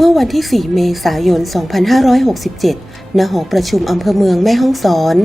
เมื่อวันที่ 4 เมษายน 2567 ณ หอประชุมอำเภอเมืองแม่ฮ่องสอน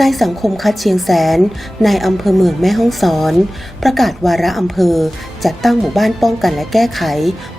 นายสังคมคัดเชียงแสน นายอำเภอเมืองแม่ฮ่องสอน ประกาศวาระอำเภอ จัดตั้งหมู่บ้านป้องกันและแก้ไข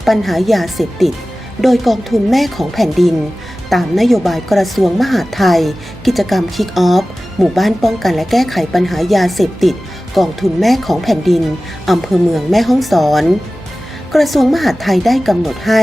ปัญหายาเสพติด โดยกองทุนแม่ของแผ่นดิน ตามนโยบายกระทรวงมหาดไทย กิจกรรมคิกออฟ หมู่บ้านป้องกันและแก้ไขปัญหายาเสพติด กองทุนแม่ของแผ่นดินอำเภอเมืองแม่ฮ่องสอน กระทรวงมหาดไทยได้กำหนดให้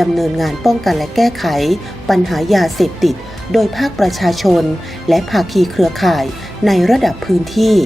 ดำเนินงานป้องกันและแก้ไข ปัญหายาเสพติด โดยภาคประชาชน และภาคีเครือข่ายในระดับพื้นที่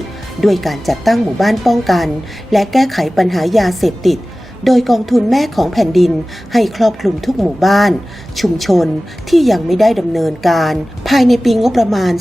ด้วยการจัดตั้งหมู่บ้านป้องกัน และแก้ไขปัญหายาเสพติด โดยกองทุนแม่ของแผ่นดินให้ครอบคลุมทุกหมู่บ้าน ชุมชนที่ยังไม่ได้ดำเนินการ ภายในปีงบประมาณ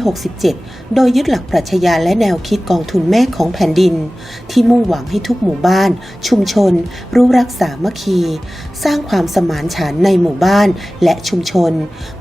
2567 โดยยึดหลักปรัชญาและแนวคิดกองทุนแม่ของแผ่นดิน ที่มุ่งหวังให้ทุกหมู่บ้าน ชุมชน รู้รักสามัคคี สร้างความสมานฉันท์ในหมู่บ้านและชุมชน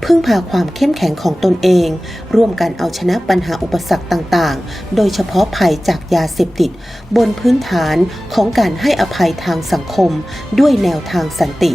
พึ่งพาความเข้มแข็งของตนเอง ร่วมกันเอาชนะปัญหาอุปสรรคต่างๆ โดยเฉพาะภัยจากยาเสพติด บนพื้นฐานของการให้อภัยทางสังคมด้วยแนวทางสันติ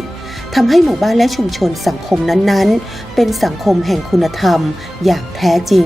ทำให้หมู่บ้านและชุมชนสังคมนั้นๆ เป็นสังคมแห่งคุณธรรมอย่างแท้จริง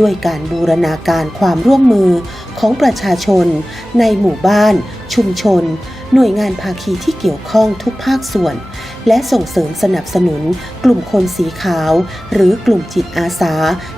ด้วยการบูรณาการความร่วมมือของประชาชน ในหมู่บ้าน ชุมชน หน่วยงานภาคีที่เกี่ยวข้องทุกภาคส่วน และส่งเสริมสนับสนุน กลุ่มคนสีขาว หรือกลุ่มจิตอาสา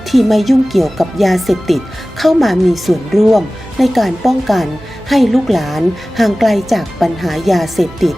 ที่ไม่ยุ่งเกี่ยวกับยาเสพติด เข้ามามีส่วนร่วม ในการป้องกัน ให้ลูกหลานห่างไกลจากปัญหายาเสพติด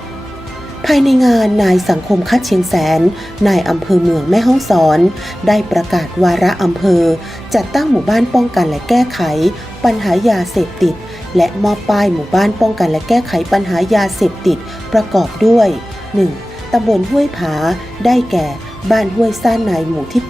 ภายในงานนายสังคมคัดเชียงแสน นายอำเภอเมืองแม่ฮ่องสอน ได้ประกาศวาระอำเภอ จัดตั้งหมู่บ้านป้องกันและแก้ไข ปัญหายาเสพติด และมอบป้ายหมู่บ้านป้องกันและแก้ไขปัญหายาเสพติดประกอบด้วย 1. ตำบลห้วยผา ได้แก่ บ้านห้วยซ่านในหมู่ที่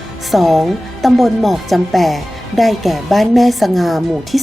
8 2. ตำบลหมอกจำแปะได้แก่บ้านแม่สงาหมู่ที่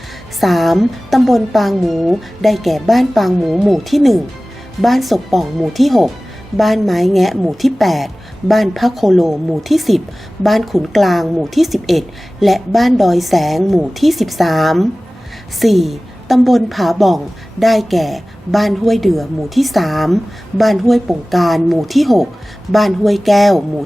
2 3. ตำบลปางหมู ได้แก่บ้านปางหมูหมู่ที่ 1 บ้านศพป่องหมู่ที่ 6 บ้านไม้แงะหมู่ที่ 8 บ้านพักโคโลหมู่ที่ 10 บ้านขุนกลางหมู่ที่ 11 และบ้านดอยแสงหมู่ที่ 13 4. ตำบลผาบ่อง ได้แก่ บ้านห้วยเดือหมู่ที่ 3 บ้านห้วยป่งการหมู่ที่ 6 บ้านห้วยแก้วหมู่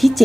ที่ 7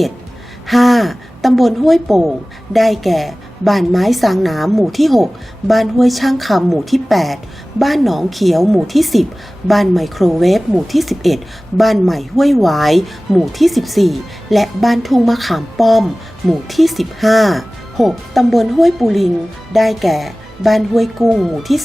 5. ตำบลห้วยโป่ง ได้แก่ บ้านไม้สางหนามหมู่ที่ 6 บ้านห้วยช่างคำหมู่ที่ 8 บ้านหนองเขียวหมู่ที่ 10 บ้านไมโครเวฟหมู่ที่ 11 บ้านใหม่ห้วยหวาย หมู่ที่ 14 และบ้านทุ่งมะขามป้อม หมู่ที่ 15 6. ตำบลห้วยปูลิง ได้แก่ บ้านห้วยกุ้งหมู่ที่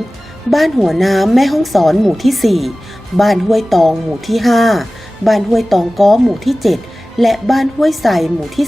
2บ้านหัวน้ำแม่ห้องสอนหมู่ที่ 4 บ้านห้วยตองหมู่ที่ 5 บ้านห้วยตองก้อหมู่ที่ 7 และบ้านห้วยใสหมู่ที่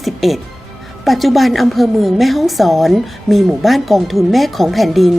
11 ปัจจุบันอำเภอเมืองแม่ฮ่องสอน มีหมู่บ้านกองทุนแม่ของแผ่นดิน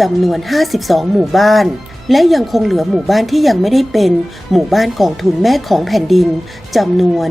จำนวน 52 หมู่บ้าน และยังคงเหลือหมู่บ้านที่ยังไม่ได้เป็น หมู่บ้านกองทุนแม่ของแผ่นดินจำนวน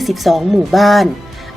22 หมู่บ้าน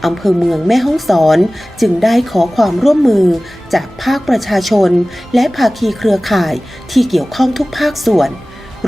อำเภอเมืองแม่ฮ่องสอน จึงได้ขอความร่วมมือจากภาคประชาชน และภาคีเครือข่ายที่เกี่ยวข้องทุกภาคส่วน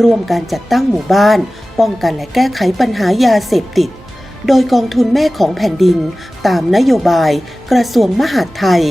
ร่วมการจัดตั้งหมู่บ้าน ป้องกันและแก้ไขปัญหายาเสพติด โดยกองทุนแม่ของแผ่นดิน ตามนโยบาย กระทรวงมหาดไทย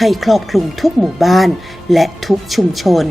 ให้ครอบคลุมทุกหมู่บ้านและทุกชุมชน